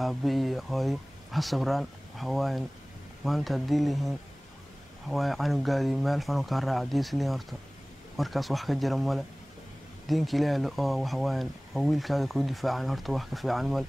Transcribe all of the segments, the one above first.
aabe iyo hooyo ha sabraan waxawaaye maanta haddii lihiin waxawaaye canugaadii meel xunu kaa raaca haddii islihiin horta markaas wax ka jira male. Diinka ilaahi oo waxawaaye oo wiilkaada kuu difaacan horta wax ka fiican male.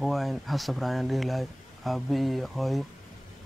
Waxawaaye ha sabraan aan dhihi lahay. Aabe iyo hooyo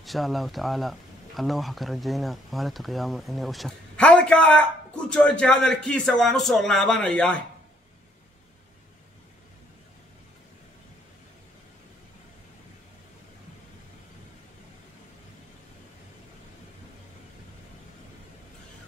insha allahu tacaala alla waxaa ka rajaynaa maalinta qiyaamo inay u shak halkaa ku jooji hadalkiisa waan u soo laabanayaa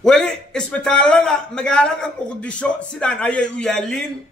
weli isbitaallada magaalada muqdisho sidaan ayay u yaalliin.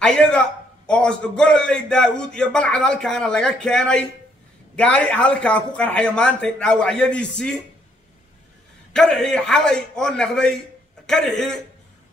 Ayada oo gololey daawuud iyo balcad halkaana laga keenay. Gaari halkaa ku qarxaya maantay dhaawacyadiisii. Qarxii xalay oo naqday. Qarxii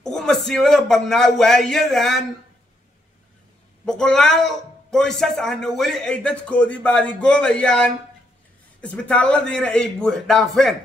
ugu masiibada badnaa waayadan. Boqolaal qoysas ahna weli ay dadkoodii baadigoobayaan isbitaalladiina ay buux dhaafeen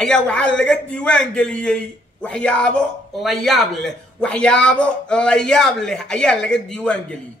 ayaa waxaa laga diiwaan geliyey waxyaabo la yaab leh. Waxyaabo la yaab leh ayaa laga diiwaan geliyey.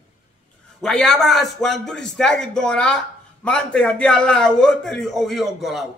Waxyaabahaas waan dul istaagi doonaa maantay haddii allah awoodali ou ii ogolaado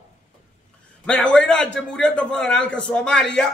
madaxweynaha jamhuuriyadda federaalka soomaaliya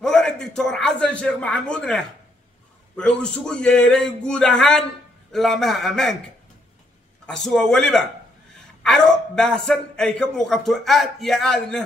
mudane doctor xasan sheekh maxamuudna wuxuu isugu yeeray guud ahaan laamaha ammaanka. Asigoo weliba caro baahsan ay ka muuqato aad iyo aadna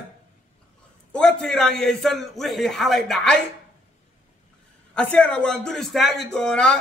uga tiiraanyaysan wixii xalay dhacay. Asigana waan dul istaagi doonaa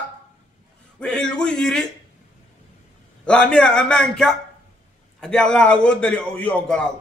wixii lagu yidhi laamiha ammaanka haddii allah awoodali oo ii ogolaado.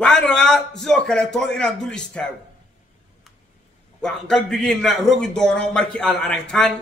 Waxaan rabaa sidoo kaleetood inaan dul istaago. Waxaan qalbigiina rogi doono markii aad aragtaan.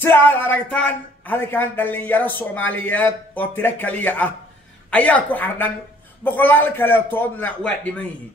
Sida aad aragtaan halkan dhallinyaro soomaaliyeed oo tiro kaliya ah ayaa ku xardhan boqolaal kaleetoodna waa dhiman yihiin.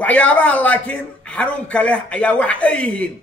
Waxyaabaha laakiin xanuunka leh ayaa waxa ay yihiin.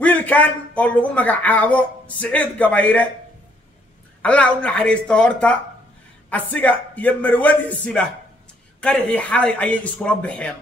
Wiilkan oo lagu magacaabo siciid gabayre allah u naxariista horta asiga iyo marwadiisiba qarxii xalay ayay iskula baxeen.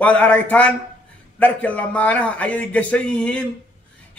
Waad aragtaan dharkii lamaanaha ayay gashan yihiin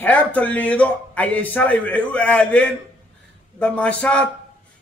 xeebta liido ayay shalay waxay u aadeen damaashaad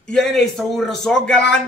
iyo inay sawirro soo galaan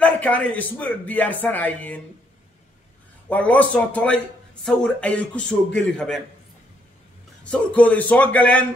dharkaanay isbuuc diyaarsanayeen waa loo soo tolay sawir ayay ku soo geli rabeen. Sawirkooday soo galeen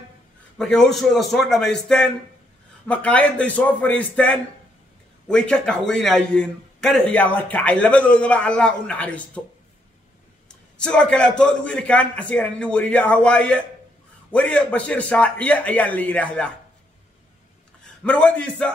markay hawshooda soo dhammaysteen maqaayaday soo fadhiisteen way ka qaxweynayeen qaraxiyaa la kacay labadoodaba allah u naxariisto. Sidoo kaleetood wiilkan asigana nin weriye ah waaye weriye bashiir shaaciye ayaa la yidhaahdaa marwadiisa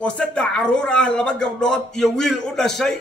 oo saddex carruur ah laba gabdhood iyo wiil u dhashay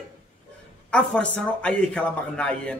afar sano ayay kala maqnaayeen.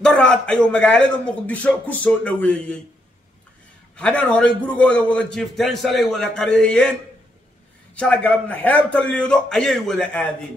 Daraad ayuu magaalada muqdisho ku soo dhoweeyey. Habeen horey gurigooda wada jiifteen shalay wada qareeyeen shalay galabna xeebta liido ayay wada aadeen.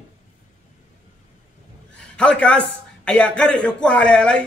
Halkaas ayaa qaraxi ku haleelay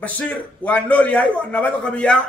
bashiir waa nool yahay waa nabad qabiyaa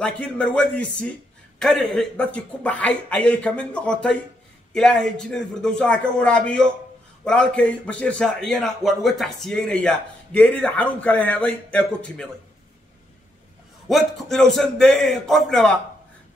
laakiin marwadiisii qaraxi dadkii ku baxay ayay ka mid noqotay. Ilaahay jinnada firdowsaha ka waraabiyo. Walaalkay bashiir shaaciyana waan uga taxsiyeynayaa geerida xanuunka la ee ku timiday. Wadku inuusan dayayn qofnaba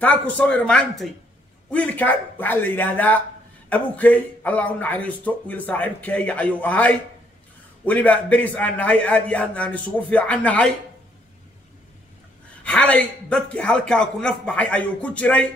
taa ku sawir maantay. Wiilkan waxaa la yidhaahdaa abukeey allah u naxariisto wiil saaxiibkeeya ayuu ahay. Weliba deris aan nahay aada iyo aadna aan isugu fiican nahay xalay dadkii halkaa ku naf baxay ayuu ku jiray.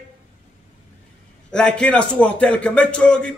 Laakiin asugu hoteelka ma joogin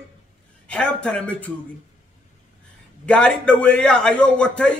xeebtana ma joogin. Gaari dhaweeyaa ayuu watay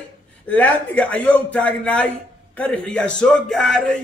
laamiga ayuu taagnaay qaraxiyaa soo gaaray.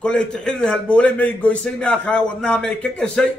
Kollayta xidid halboole may goysay meakhaa wadnaha may ka gashay.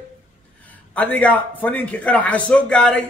Adiga faniinkii qaraxaa soo gaaray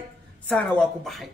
saana waa ku baxay.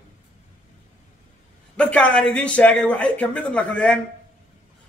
Dadkaan aan idiin sheegay waxay ka mid naqdeen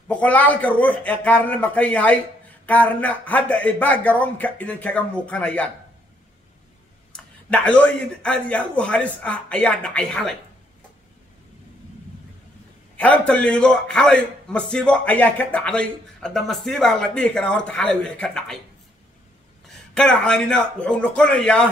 boqolaalka ruux ee qaarna maqan yahay qaarna hadda ay backgaroundka idinkaga muuqanayaan. Dhacdooyin aada iyo aada u halis ah ayaa dhacay xalay xeebta liido xalay masiibo ayaa ka dhacday. Hadda masiibaa la dhihi karaa horta xalay wixii ka dhacay. Qaraxaanina wuxuu noqonayaa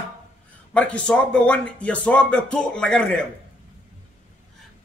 markii soobe one iyo soobe two laga reebo.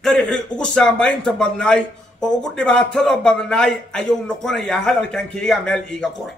Qarixii ugu saamaynta badnaay oo ugu dhibaatada badnaay ayuu noqonayaa hadalkan keygaa meel iiga qora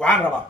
waxaan rabaa.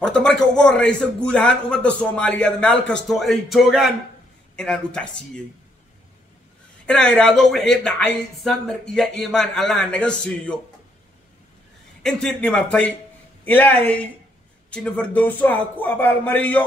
Horta marka ugu horeysa guud ahaan ummadda soomaaliyeed meel kastoo ay joogaan in aan u tacsiiyey inaan idhaahdo wixii dhacay samir iyo iimaan allaha naga siiyo. Intii dhimatay ilaahay jinifardowso ha ku abaalmariyo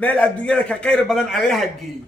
meel adduunyada ka qayr badan allaha geeyo.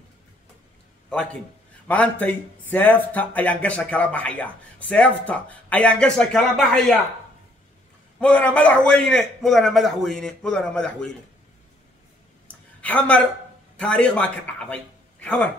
Laakiin maantay seefta ayaan gasha kala baxayaa. Seefta ayaan gasha kala baxayaa. Mudana madaxweyne mudana madaxweyne mudana madaxweyne xamar taariikh baa ka dhacday. Xamar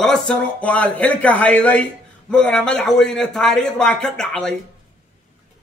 laba sano oo aad xilka hayday mudana madaxweyne taariikh baa ka dhacday.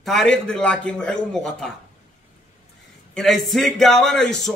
Taariikhdii laakiin waxay u muuqataa. Inay sii gaabanayso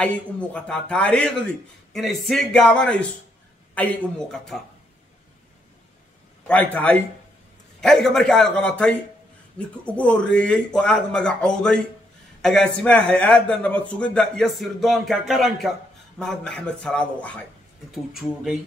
ayay u muuqataa. Taariikhdii inay sii gaabanayso ayay u muuqataa waxay tahay. Xilka markii aad qabatay ninkii ugu horreeyey oo aada magacowday agaasimaha hay'adda nabad sugidda iyo sirdoonka qaranka mahad maxamed salaadow ahay. Intuu joogay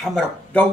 xamar gaw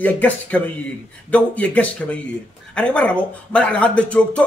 iyo gash kama yeelin gaw iyo gash kama yeelin. Aniga ma rabo madaxda hadda joogto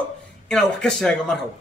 inaan wax ka sheega ma rabo.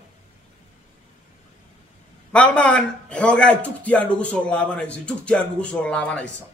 Maalmahan xoogaa jugti aa nagu soo laabanaysa jugti aa nagu soo laabanaysa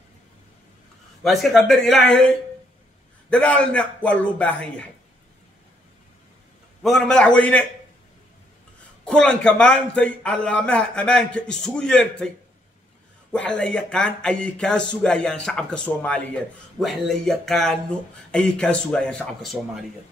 waa iska qadar ilaahay. Dadaalna waa loo baahan yahay. Mudana madaxweyne kulanka maantay allaamaha ammaanka isugu yeertay wax la yaqaan ayay kaa sugayaan shacabka soomaaliyeed. Wax la yaqaano ayay kaa sugayaan shacabka soomaaliyeed.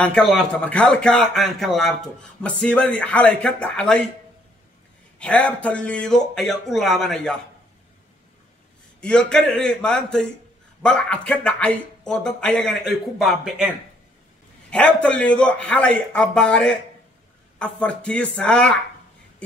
Aan ka laabta marka halkaa aan ka laabto masiibadii xalay ka dhacday xeebta liido ayaan u laabanayaa iyo qaricii maantay balcad ka dhacay oo dad ayagana ay ku baabi'een xeebta liido xalay abbaare afartii saac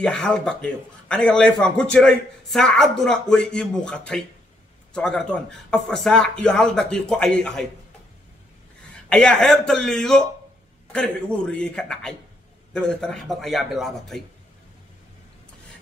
iyo hal daqiiqo. Aniga leefaan ku jiray saacadduna way ii muuqatay. Afar saac iyo hal daqiiqo ayay ahayd. Ayaa xeebta liido qarixii ugu horreeyey ka dhacay. Dabadeetana xabad ayaa bilaabatay.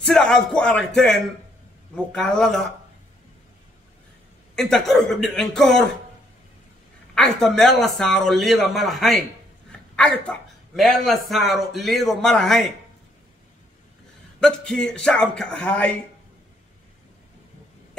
Sida aad ku aragteen muuqaalada inta qarixu dhicin ka hor cagta meel la saaro liida ma lahayn. Cagta meel la saaro liido ma lahayn. Dadkii shacabka ahaay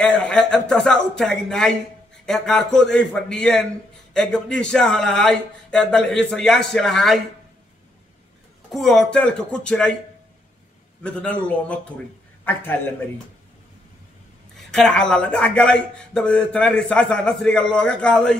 ee ebtasaa u taagnaay ee qaarkood ay fadhiyeen ee gabdhihii shaaha lahaay ee dalxiisayaashii lahaay kuwii hoteelka ku jiray midna looma turin. Cagtaa la mariyey qaraxa lala dhex galay dabadeetana risaasaa nasriga looga qaaday.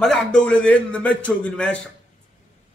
Madax dowladeedna ma joogin meesha.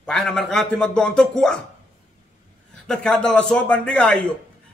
Waxaana markhaati madoonto ku ah. Dadka hadda la soo bandhigaayo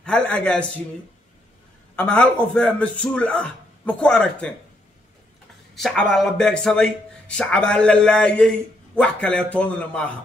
hal agaasimi ama hal qofee mas'uul ah ma ku aragteen? Shacabaa la beegsaday shacabaa la laayay wax kaleetoodna maaha.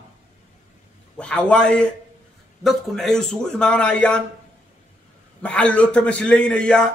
Waxaa waaye dadku maxay isugu imaanayaan? Maxaa loo tamashleynayaa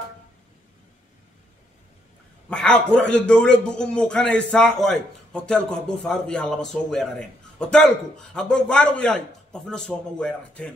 maxaa quruxda dowladdu u muuqanaysaa? Oo ay hoteelku hadduu faaruq yahay lama soo weerareen. Hoteelku hadduu faaruq yahay qofna sooma weerarteen.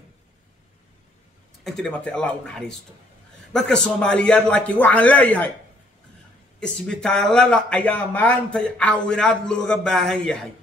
Intii dhimatay allah u naxariisto. Dadka soomaaliyeed laakiin waxaan leeyahay isbitaallada ayaa maantay caawinaad looga baahan yahay.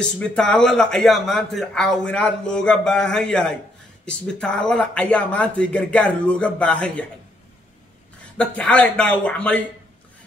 Isbitaallada ayaa maantay caawinaad looga baahan yahay. Isbitaallada ayaa maantay gargaar looga baahan yahay. Dadkii xalay dhaawacmay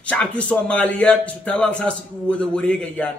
shacabkii soomaaliyeed isbitaallada saas u wada wareegayaan.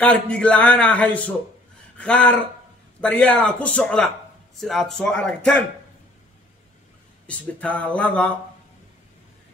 Qaar dhiig la'aanaa hayso. Qaar daryeelaa ku socda sida aad soo aragteen. Isbitaallada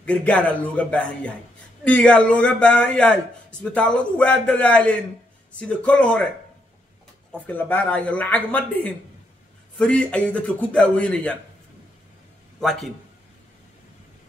gargaaraa looga baahan yahay. Dhiigaa looga baahan yahay. Isbitaalladu waa dadaaleen. Sida kol hore qofkii la baaraayo lacag ma dhihin. Free ayay dadka ku daaweynayaan laakiin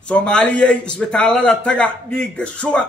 soomaaliyey isbitaallada taga dhiigga shuba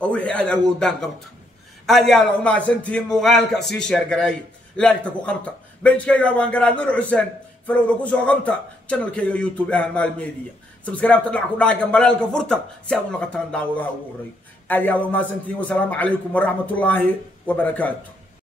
oo wixii aada awoodaan qabta. Aada iyo aada umahadsantihiin muuqaalka sii sheergareeya laagta ku qabta. Bejkayga waan garaa nur xuseen falowda ku soo qabta channelkayga youtube ahaan media. Subscribe-ta dhac ku dhaca gambaleelka furta si aad u noqotaan daawadaha ugu horreeya. Aada iyo aada umahadsantihiin wasalaamu calaykum waraxmat ullaahi wabarakaatu